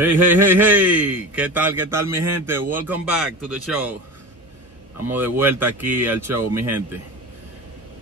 Hey, hey, hey, hey, ¿qué tal, qué tal mi gente? Welcome back to the show. Vamos de vuelta aquí al show, mi gente.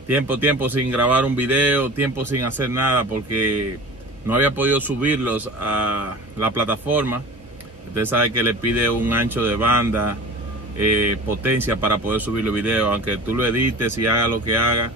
Tiempo, tiempo sin grabar un video, tiempo sin hacer nada porque no había podido subirlos a la plataforma. Usted sabe que le pide un ancho de banda, eh, potencia para poder subir los videos, aunque tú lo edites y haga lo que haga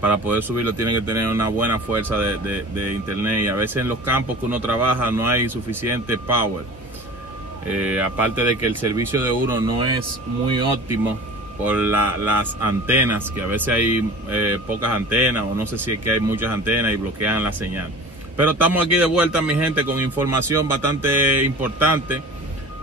para poder subirlo tiene que tener una buena fuerza de, internet y a veces en los campos que uno trabaja no hay suficiente power. Eh, aparte de que el servicio de uno no es muy óptimo por las antenas, que a veces hay eh, pocas antenas o no sé si es que hay muchas antenas y bloquean la señal. Pero estamos aquí de vuelta, mi gente, con información bastante importante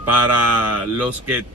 para los que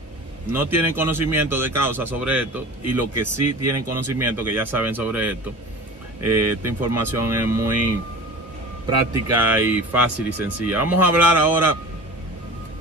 no tienen conocimiento de causa sobre esto y los que sí tienen conocimiento, que ya saben sobre esto, eh, esta información es muy práctica y fácil y sencilla. Vamos a hablar ahora,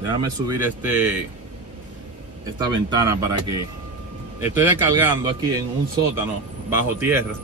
déjame subir este esta ventana para que estoy descargando aquí en un sótano bajo tierra.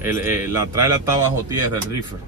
Eh, la trailer está bajo tierra, el rifle.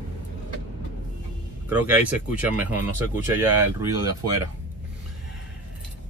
Creo que ahí se escucha mejor, no se escucha ya el ruido de afuera.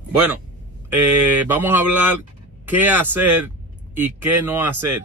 Bueno, eh, vamos a hablar qué hacer y qué no hacer.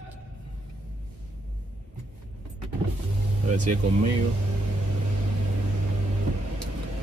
A ver si es conmigo.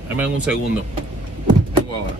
Dame un segundo. Tengo ahora.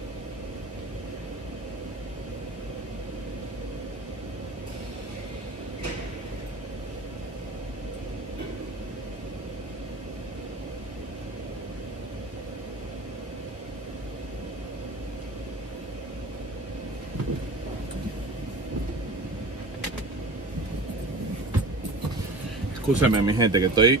Escúcheme mi gente que estoy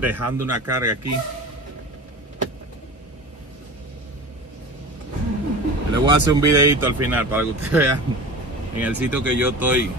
dejando una carga aquí. Le voy a hacer un videito al final para que ustedes vean en el sitio que yo estoy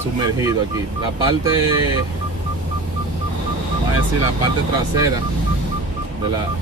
sumergido aquí. La parte, vamos a decir la parte trasera de la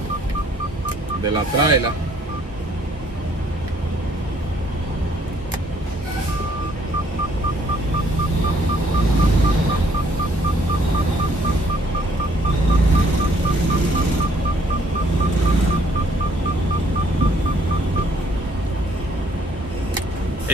de la traila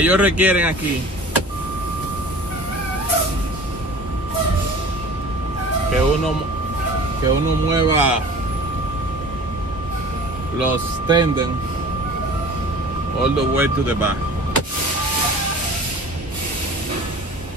ellos requieren aquí. Que uno que uno mueva los tenden all the way to the back.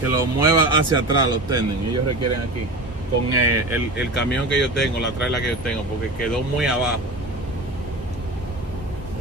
Que lo mueva hacia atrás los tenden ellos requieren aquí. Con el, el, camión que yo tengo la traila que yo tengo porque quedó muy abajo.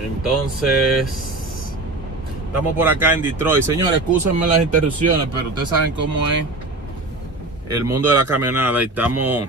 Entonces Estamos por acá en Detroit. Señores, excúsenme las interrupciones, pero ustedes saben cómo es el mundo de la camionada y estamos,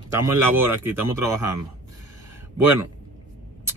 estamos en labor aquí, estamos trabajando. Bueno,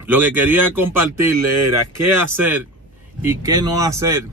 lo que quería compartirle era qué hacer y qué no hacer.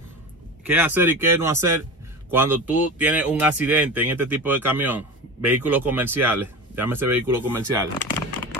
Qué hacer y qué no hacer cuando tú tienes un accidente en este tipo de camión, vehículos comerciales, llámese vehículos comerciales.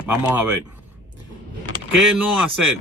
Vamos a ver. ¿Qué no hacer?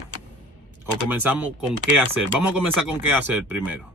O comenzamos con qué hacer. Vamos a comenzar con qué hacer primero.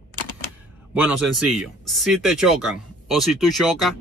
Bueno, sencillo. Si te chocan o si tú chocas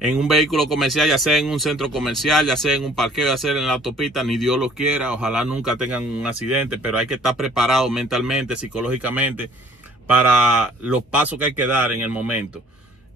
en un vehículo comercial, ya sea en un centro comercial, ya sea en un parqueo, ya sea en la autopista, ni Dios lo quiera, ojalá nunca tengan un accidente, pero hay que estar preparado mentalmente, psicológicamente, para los pasos que hay que dar en el momento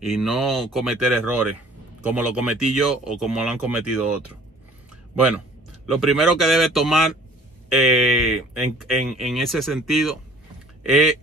y no cometer errores como lo cometí yo o como lo han cometido otros. Bueno, lo primero que debe tomar eh, en, ese sentido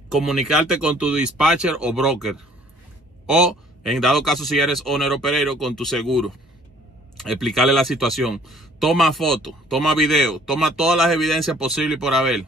comunicarte con tu dispatcher o broker. O, en dado caso, si eres owner operero, con tu seguro. Explicarle la situación. Toma foto, toma video, toma todas las evidencias posibles por haber.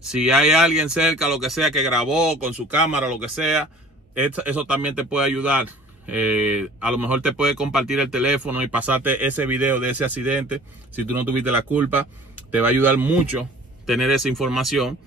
Si hay alguien cerca, lo que sea, que grabó con su cámara, lo que sea, eso también te puede ayudar. Eh, a lo mejor te puede compartir el teléfono y pasarte ese video de ese accidente si tú no tuviste la culpa te va a ayudar mucho tener esa información.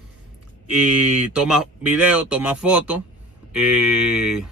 Y toma video, toma foto eh,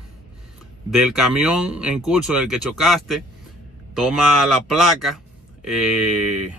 del camión en curso en el que chocaste, toma la placa, eh,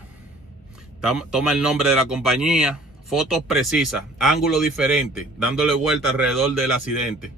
toma el nombre de la compañía, fotos precisas, ángulo diferente, dándole vuelta alrededor del accidente.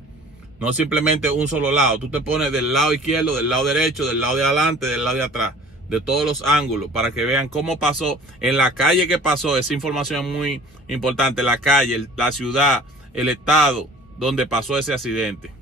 No simplemente un solo lado. Tú te pones del lado izquierdo, del lado derecho, del lado de adelante, del lado de atrás, de todos los ángulos, para que vean cómo pasó, en la calle que pasó. Esa información es muy importante. La calle, la ciudad, el estado donde pasó ese accidente.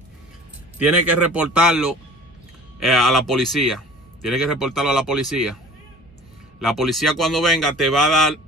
Tiene que reportarlo eh, a la policía. Tiene que reportarlo a la policía. La policía cuando venga te va a dar,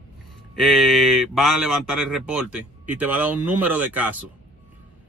eh, va a levantar el reporte y te va a dar un número de casos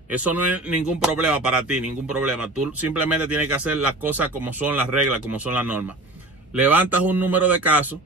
eso no es ningún problema para ti, ningún problema. Tú simplemente tienes que hacer las cosas como son las reglas, como son las normas. Levantas un número de casos,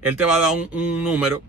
él te va a dar un, número.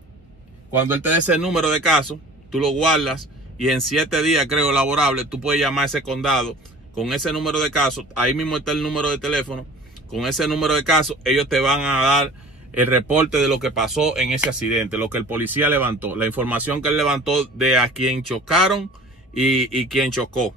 Cuando él te dé ese número de casos, tú lo guardas y en siete días, creo, laborables, tú puedes llamar a ese condado con ese número de casos. Ahí mismo está el número de teléfono. Con ese número de casos, ellos te van a dar el reporte de lo que pasó en ese accidente, lo que el policía levantó, la información que él levantó de a quien chocaron y, quien chocó.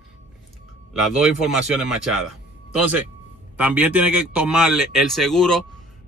Las dos informaciones machadas. Entonces, también tiene que tomarle el seguro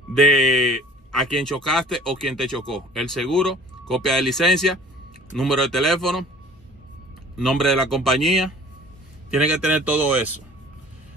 de a quien chocaste o quien te chocó. El seguro, copia de licencia, número de teléfono, nombre de la compañía. Tiene que tener todo eso.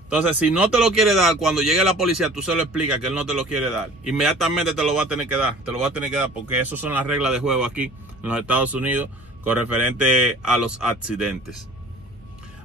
Entonces, si no te lo quiere dar, cuando llegue la policía, tú se lo explicas que él no te lo quiere dar. Inmediatamente te lo va a tener que dar. Te lo va a tener que dar porque esas son las reglas de juego aquí en los Estados Unidos con referente a los accidentes.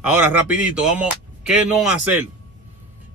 Ahora, rapidito, vamos, ¿qué no hacer?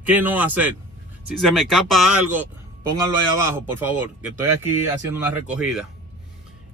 ¿Qué no hacer? Si se me escapa algo, pónganlo ahí abajo, por favor, que estoy aquí haciendo una recogida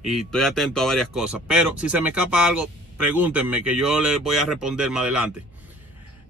y estoy atento a varias cosas. Pero si se me escapa algo, pregúntenme que yo les voy a responder más adelante.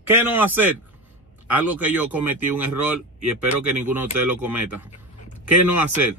¿Qué no hacer? Algo que yo cometí un error y espero que ninguno de ustedes lo cometa. ¿Qué no hacer?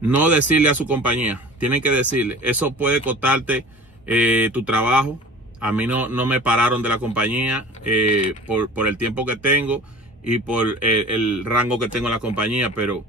No decirle a su compañía tienen que decirle, eso puede costarte eh, tu trabajo. A mí no, no me pararon de la compañía eh, por, el tiempo que tengo y por el, rango que tengo en la compañía, pero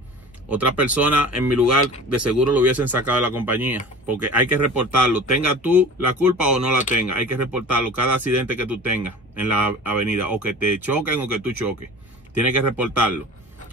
otra persona en mi lugar de seguro lo hubiesen sacado de la compañía, porque hay que reportarlo, tenga tú la culpa o no la tenga, hay que reportarlo cada accidente que tú tengas en la avenida, o que te choquen o que tú choques, tiene que reportarlo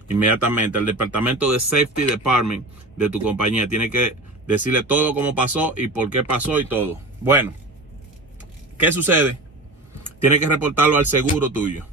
inmediatamente al departamento de Safety Department de tu compañía, tiene que decirle todo cómo pasó y por qué pasó y todo. Bueno, ¿qué sucede? Tienes que reportarlo al seguro tuyo.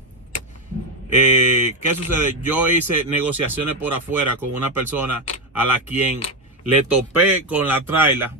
Eh, ¿Qué sucede? Yo hice negociaciones por afuera con una persona a la quien le topé con la traila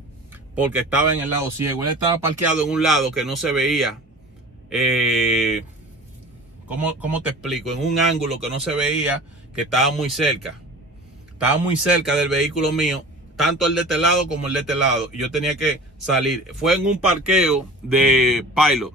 porque estaba en el lado ciego. Él estaba parqueado en un lado que no se veía. Eh, ¿cómo, ¿Cómo te explico? En un ángulo que no se veía, que estaba muy cerca. Estaba muy cerca del vehículo mío tanto el de este lado como el de este lado. Y yo tenía que salir. Fue en un parqueo de Pilot,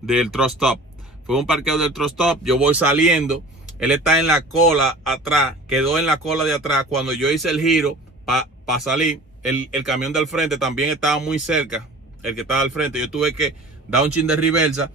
del Trust Stop. Fue un parqueo del Trust Stop. Yo voy saliendo. Él está en la cola atrás. Quedó en la cola de atrás. Cuando yo hice el giro para salir, el, camión del frente también estaba muy cerca. El que estaba al frente. Yo tuve que dar un chin de reversa.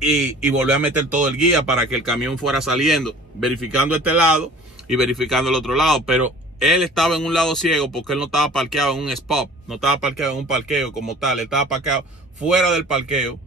Y, y volver a meter todo el guía para que el camión fuera saliendo. Verificando este lado y verificando el otro lado. Pero él estaba en un lado ciego porque él no estaba parqueado en un spot, no estaba parqueado en un parqueo como tal, estaba parqueado fuera del parqueo,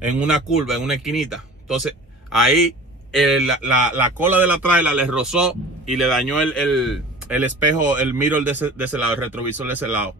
en una curva, en una esquinita. Entonces, ahí la, cola de la trailer le rozó y le dañó el, espejo, el mirror de ese, lado, el retrovisor de ese lado.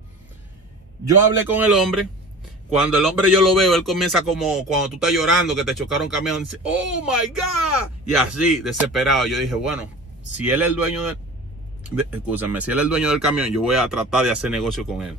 Yo hablé con el hombre. Cuando el hombre yo lo veo, él comienza como cuando tú estás llorando que te chocaron camión. Dice, oh my God. Y así, desesperado. Yo dije, bueno, si él es el dueño de, escúchame, si él es el dueño del camión, yo voy a tratar de hacer negocio con él.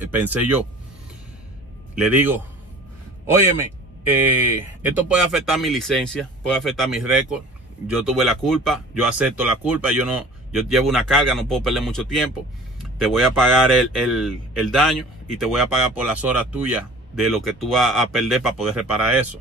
Eh, pensé yo. Le digo, óyeme, eh, esto puede afectar mi licencia, puede afectar mis récords. Yo tuve la culpa, yo acepto la culpa, yo no, yo llevo una carga, no puedo perder mucho tiempo. Te voy a pagar el, daño y te voy a pagar por las horas tuyas de lo que tú vas a perder para poder reparar eso.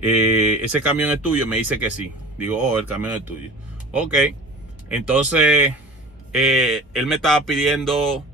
Eh, ese camión es tuyo, me dice que sí. Digo, oh, el camión es tuyo. Ok, entonces, eh, él me estaba pidiendo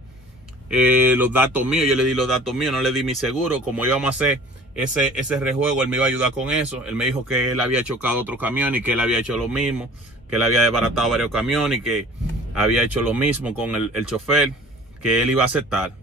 los datos míos. Yo le di los datos míos, no le di mi seguro. Como íbamos a hacer ese, ese rejuego, él me iba a ayudar con eso. Él me dijo que él había chocado otro camión y que él había hecho lo mismo, que él había desbaratado varios camiones y que había hecho lo mismo con el, el chofer, que él iba a aceptar.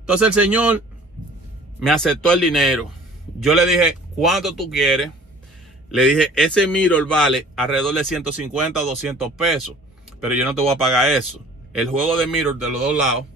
Entonces el señor me aceptó el dinero. Yo le dije, ¿cuánto tú quieres? Le dije, ese mirror vale alrededor de 150 o 200 pesos, pero yo no te voy a pagar eso. El juego de mirror de los dos lados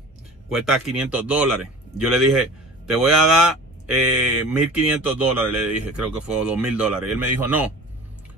cuesta 500 dólares. Yo le dije, te voy a dar eh, 1500 dólares, le dije, creo que fue 2000 dólares. Y él me dijo, no.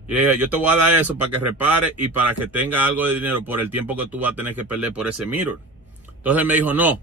Le dije, yo te voy a dar eso para que repare y para que tenga algo de dinero por el tiempo que tú vas a tener que perder por ese mirror. Entonces él me dijo, no,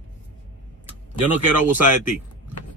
yo no quiero abusar de ti.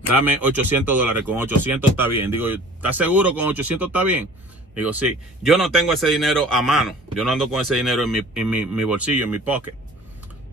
Dame 800 dólares, con 800 está bien. Digo, ¿estás seguro con 800 está bien? Digo, sí. Yo no tengo ese dinero a mano. Yo no ando con ese dinero en mi, en mi, mi bolsillo, en mi pocket.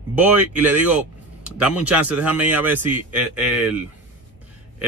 Voy y le digo, dame un chance, déjame ir a ver si el,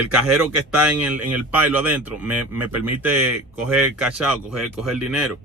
cajero que está en el, en el pilo adentro me, me permite coger el cash out, coger, coger el dinero.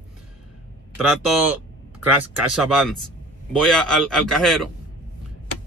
Trato cash, cash advance. Voy al, al, cajero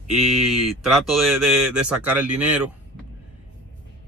y trato de, de, de, sacar el dinero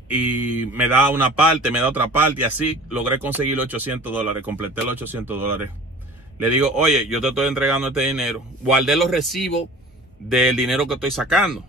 y me da una parte, me da otra parte y así logré conseguir los 800 dólares, completé los 800 dólares. Le digo, oye, yo te estoy entregando este dinero, guardé los recibos del dinero que estoy sacando.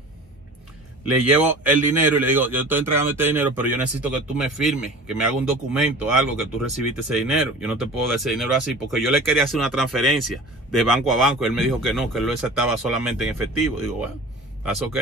Le llevo el dinero y le digo, yo estoy entregando este dinero, pero yo necesito que tú me firmes, que me haga un documento, algo que tú recibiste ese dinero. Yo no te puedo dar ese dinero así porque yo le quería hacer una transferencia de banco a banco. Él me dijo que no, que él lo aceptaba solamente en efectivo. Digo, bueno, that's ok.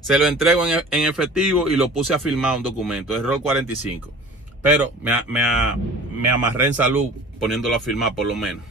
Se lo entrego en, efectivo y lo puse a firmar un documento, error 45. Pero me, me, me amarré en salud poniéndolo a firmar por lo menos.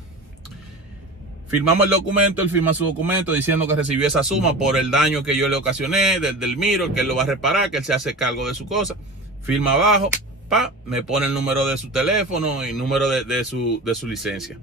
Firmamos el documento, él firma su documento diciendo que recibió esa suma por el daño que yo le ocasioné del, del miro, que él lo va a reparar, que él se hace cargo de su cosa. Firma abajo, pa, me pone el número de su teléfono y número de, de, su, de su licencia.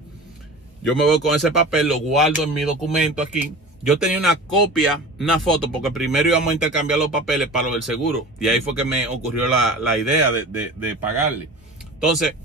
Yo me voy con ese papel, lo guardo en mi documento aquí. Yo tenía una copia, una foto, porque primero íbamos a intercambiar los papeles para lo del seguro. Y ahí fue que me ocurrió la, la idea de, de, de, pagarle. Entonces,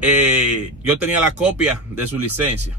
eh, yo tenía la copia de su licencia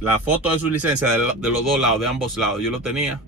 la foto de su licencia de, los dos lados, de ambos lados. Yo lo tenía,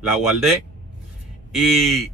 la guardé y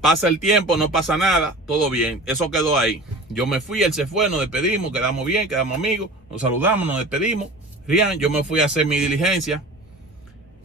pasa el tiempo, no pasa nada, todo bien. Eso quedó ahí. Yo me fui, él se fue, nos despedimos, quedamos bien, quedamos amigos, nos saludamos, nos despedimos. Rian, yo me fui a hacer mi diligencia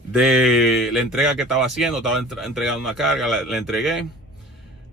de la entrega que estaba haciendo, estaba entregando una carga, la, la entregué.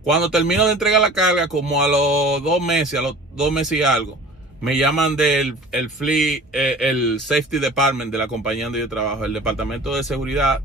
Cuando termino de entregar la carga, como a los dos meses, a los dos meses y algo, me llaman del el eh, el Safety Department de la compañía donde yo trabajo, el departamento de seguridad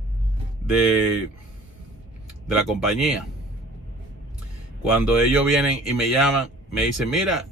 de, de la compañía. Cuando ellos vienen y me llaman, me dicen, mira,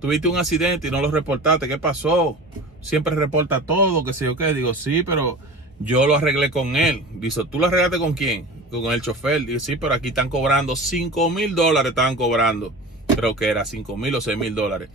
tuviste un accidente y no lo reportaste, ¿qué pasó? Siempre reporta todo, que sé yo qué. Digo, sí, pero yo lo arreglé con él. Dice, ¿tú lo arreglaste con quién? Con el chofer. Digo, sí, pero aquí están cobrando 5 mil dólares, estaban cobrando. Creo que era 5 mil o 6 mil dólares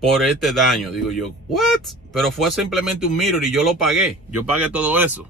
por este daño. Digo yo, ¿what? Pero fue simplemente un mirror y yo lo pagué. Yo pagué todo eso.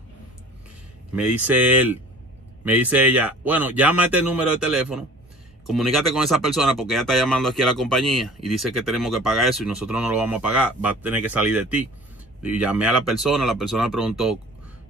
Me dice él, me dice ella, bueno, llama a este número de teléfono, comunícate con esa persona porque ella está llamando aquí a la compañía y dice que tenemos que pagar eso y nosotros no lo vamos a pagar, va a tener que salir de ti. Y llamé a la persona, la persona me preguntó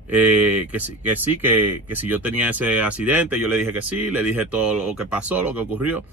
eh, que sí, que, sí que, que si yo tenía ese accidente, yo le dije que sí, le dije todo lo que pasó, lo que ocurrió.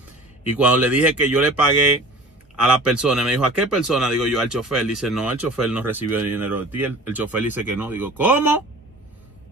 Y cuando le dije que yo le pagué a la persona. Me dijo, ¿a qué persona? Digo yo, al chofer. Dice, no, el chofer no recibió el dinero de ti. El, el chofer dice que no. Digo, ¿cómo?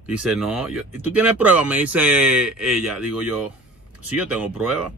Dice, no. Yo, ¿Y tú tienes pruebas? Me dice ella. Digo yo, sí, yo tengo pruebas.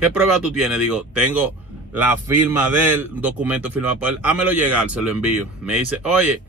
¿Qué prueba tú tienes? Digo, tengo la firma del documento firmado por él. Hámelo llegar, se lo envío. Me dice, oye,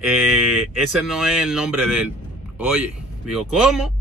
eh, ese no es el nombre de él. Oye, digo, ¿cómo?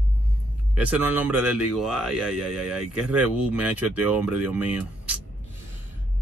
Ese no es el nombre de él. Digo, ay, ay, ay, ay, ay, qué rebú me ha hecho este hombre, Dios mío.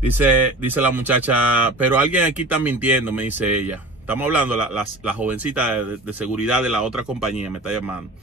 Dice, dice la muchacha, pero alguien aquí está mintiendo, me dice ella. Estamos hablando, la, la, jovencita de, seguridad de la otra compañía me está llamando.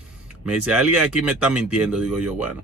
Me dice, alguien aquí me está mintiendo. Digo yo, bueno,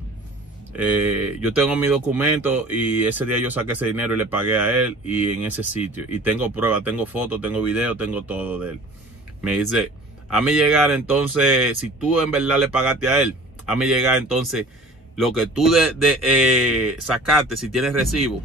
eh, yo tengo mi documento y ese día yo saqué ese dinero y le pagué a él y en ese sitio. Y tengo pruebas, tengo fotos, tengo videos, tengo todo de él. Me dice, a mí llegar entonces, si tú en verdad le pagaste a él, a mí llegar entonces lo que tú de, de eh, sacaste, si tienes recibo,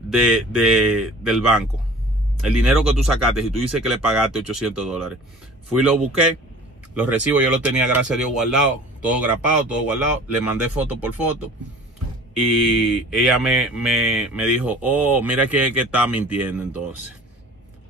de, de, del banco. El dinero que tú sacaste, si tú dices que le pagaste 800 dólares. Fui lo busqué, los recibos yo los tenía, gracias a Dios, guardado, todo grapado, todo guardado. Le mandé foto por foto. Y ella me, me, me dijo, oh, mira que, que estaba mintiendo entonces.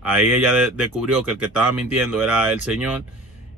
Ahí ella de, descubrió que el que estaba mintiendo era el señor.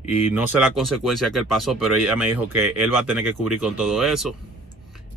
Y no sé la consecuencia que él pasó, pero ella me dijo que él va a tener que cubrir con todo eso.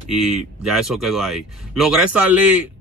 y ya eso quedó ahí. Logré salir,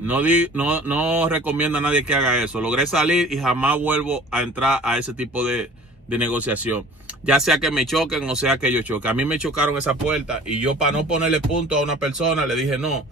no, di, no, no recomiendo a nadie que haga eso. Logré salir y jamás vuelvo a entrar a ese tipo de, de negociación. Ya sea que me choquen o sea que yo choque. A mí me chocaron esa puerta y yo para no ponerle punto a una persona le dije no,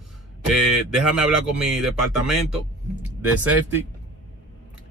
eh, déjame hablar con mi departamento de safety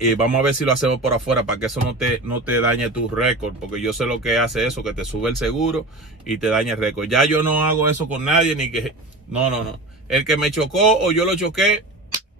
y vamos a ver si lo hacemos por afuera para que eso no te, no te dañe tu récord, porque yo sé lo que hace eso, que te sube el seguro y te daña el récord. Ya yo no hago eso con nadie, ni que... No, no, no. El que me chocó o yo lo choqué,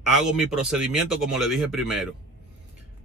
hago mi procedimiento como le dije primero.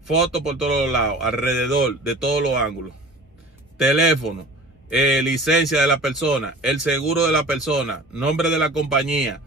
Foto por todos lados, alrededor, de todos los ángulos. Teléfono, eh, licencia de la persona, el seguro de la persona, nombre de la compañía,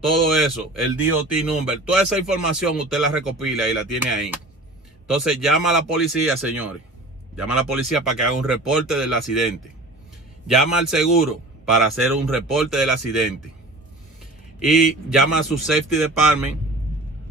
todo eso, el DOT number, toda esa información usted la recopila y la tiene ahí. Entonces llama a la policía, señores. Llama a la policía para que haga un reporte del accidente. Llama al seguro para hacer un reporte del accidente. Y llama a su safety department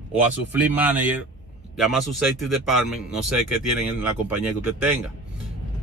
o a su fleet manager. Llama a su safety department. No sé qué tienen en la compañía que usted tenga.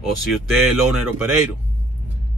O si usted es el owner operator.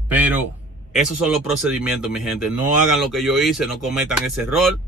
Pero esos son los procedimientos, mi gente. No hagan lo que yo hice, no cometan ese error.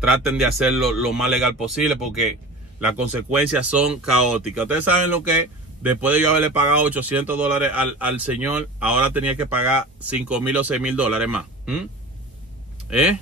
Traten de hacerlo lo más legal posible porque las consecuencias son caóticas. Ustedes saben lo que después de yo haberle pagado 800 dólares al, señor, ahora tenía que pagar 5 mil o 6 mil dólares más. ¿Eh?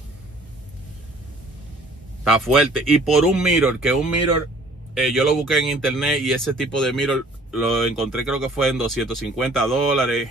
Fuerte. Y por un mirror, que un mirror, eh, yo lo busqué en internet y ese tipo de mirror lo encontré creo que fue en 250 dólares.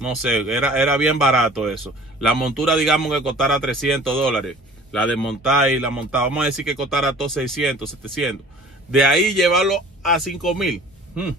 No sé, era, era bien barato eso. La montura, digamos que costara 300 dólares. La desmontar y la montar, vamos a decir que costara todos 600, 700. De ahí llevarlo a 5 mil. Hmm.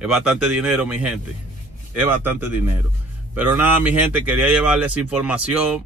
Es bastante dinero, mi gente. Es bastante dinero. Pero nada, mi gente, quería llevarles información.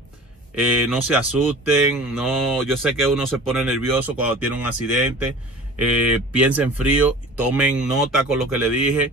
Eh, no se asusten. No, yo sé que uno se pone nervioso cuando tiene un accidente. Eh, piensen frío, tomen nota con lo que le dije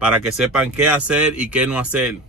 para que sepan qué hacer y qué no hacer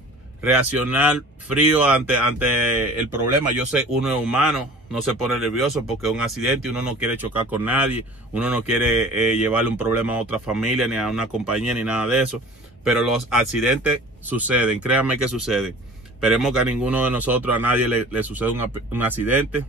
reaccionar frío ante, ante el problema. Yo sé, uno es humano, no se pone nervioso porque es un accidente, uno no quiere chocar con nadie, uno no quiere eh, llevarle un problema a otra familia, ni a una compañía, ni nada de eso. Pero los accidentes suceden, créanme que suceden. Esperemos que a ninguno de nosotros, a nadie le, le suceda un, un accidente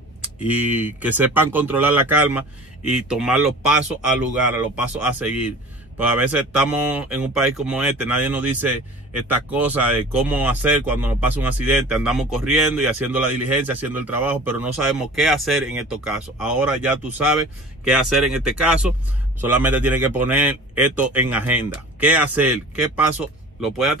y que sepan controlar la calma y tomar los pasos al lugar, los pasos a seguir. Pues a veces estamos en un país como este, nadie nos dice estas cosas de cómo hacer cuando nos pasa un accidente. Andamos corriendo y haciendo la diligencia, haciendo el trabajo, pero no sabemos qué hacer en estos casos. Ahora ya tú sabes qué hacer en este caso. Solamente tienes que poner esto en agenda. ¿Qué hacer? ¿Qué paso? Lo puedes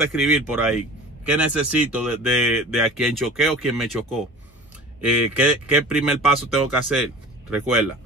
escribir por ahí. ¿Qué necesito de, de, a quien choqué o quien me chocó? Eh, ¿qué, ¿Qué primer paso tengo que hacer? Recuerda,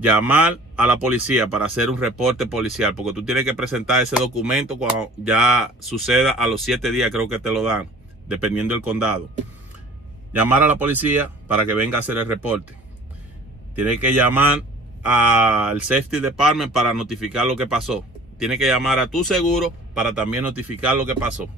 llamar a la policía para hacer un reporte policial, porque tú tienes que presentar ese documento cuando ya suceda a los siete días, creo que te lo dan, dependiendo del condado. Llamar a la policía para que venga a hacer el reporte. Tienes que llamar al Safety Department para notificar lo que pasó. Tienes que llamar a tu seguro para también notificar lo que pasó.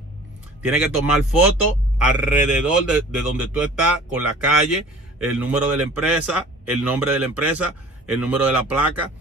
Tienes que tomar fotos alrededor de, de donde tú estás, con la calle, el número de la empresa, el nombre de la empresa, el número de la placa,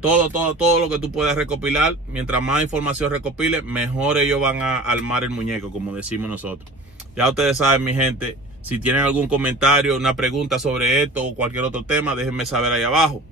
todo, todo, todo lo que tú puedas recopilar. Mientras más información recopile, mejor ellos van a armar el muñeco, como decimos nosotros. Ya ustedes saben, mi gente, si tienen algún comentario, una pregunta sobre esto o cualquier otro tema, déjenme saber ahí abajo.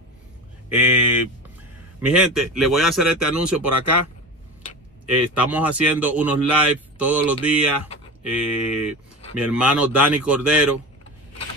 Eh, mi gente, le voy a hacer este anuncio por acá. Eh, estamos haciendo unos live todos los días. Eh, mi hermano Dani Cordero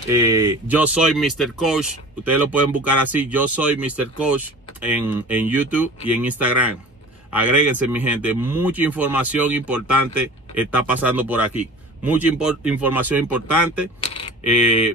eh, yo soy Mr. Coach. Ustedes lo pueden buscar así. Yo soy Mr. Coach en, YouTube y en Instagram. Agréguense, mi gente. Mucha información importante está pasando por aquí. Mucha información importante.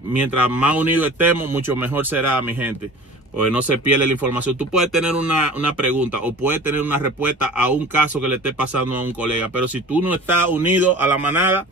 Mientras más unidos estemos, mucho mejor será, mi gente. Porque no se pierde la información. Tú puedes tener una, una pregunta o puedes tener una respuesta a un caso que le esté pasando a un colega. Pero si tú no estás unido a la manada,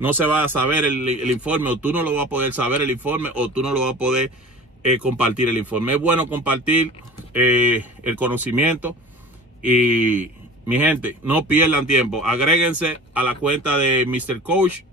no se va a saber el, informe o tú no lo vas a poder saber el informe o tú no lo vas a poder eh, compartir el informe. Es bueno compartir eh, el conocimiento y mi gente, no pierdan tiempo. Agréguense a la cuenta de Mr. Coach,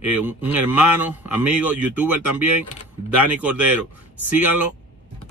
eh, un, un, hermano, amigo, youtuber también, Dani Cordero. Síganlo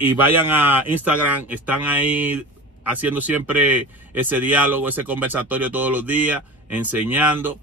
y vayan a Instagram. Están ahí haciendo siempre ese diálogo, ese conversatorio todos los días, enseñando.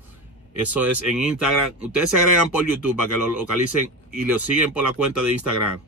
Eso es en Instagram. Ustedes se agregan por YouTube para que lo localicen y lo siguen por la cuenta de Instagram.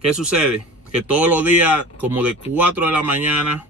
¿Qué sucede? Que todos los días, como de 4 de la mañana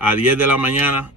a 10 de la mañana,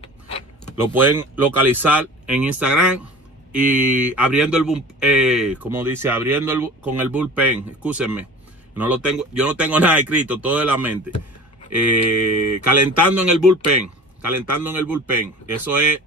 lo pueden localizar en Instagram y abriendo el, eh, como dice, abriendo el, con el bullpen, excúsenme, no lo tengo, yo no tengo nada escrito, todo de la mente. Eh, calentando en el bullpen, calentando en el bullpen. Eso es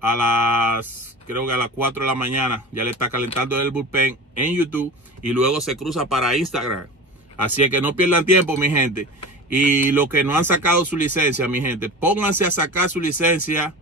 a las, creo que a las 4 de la mañana, ya le está calentando en el bullpen en YouTube y luego se cruza para Instagram. Así es que no pierdan tiempo, mi gente. Y los que no han sacado su licencia, mi gente, pónganse a sacar su licencia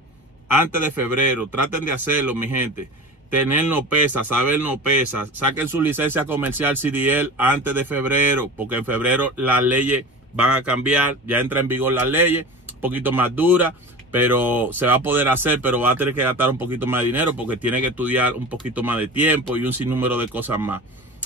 antes de febrero. Traten de hacerlo, mi gente. Tener no pesa, saber no pesa. Saquen su licencia comercial CDL antes de febrero, porque en febrero las leyes van a cambiar. Ya entra en vigor las leyes, un poquito más dura, pero se va a poder hacer, pero va a tener que gastar un poquito más de dinero porque tiene que estudiar un poquito más de tiempo y un sinnúmero de cosas más.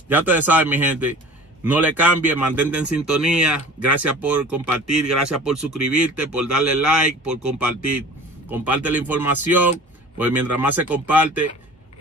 Ya ustedes saben, mi gente. No le cambie, mantente en sintonía. Gracias por compartir, gracias por suscribirte, por darle like, por compartir comparte la información, pues mientras más se comparte,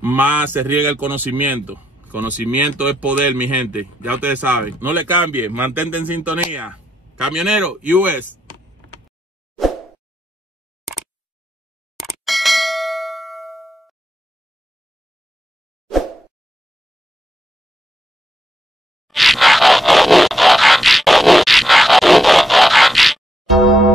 más se riega el conocimiento. Conocimiento es poder, mi gente. Ya ustedes saben. No le cambie, mantente en sintonía. Camionero US.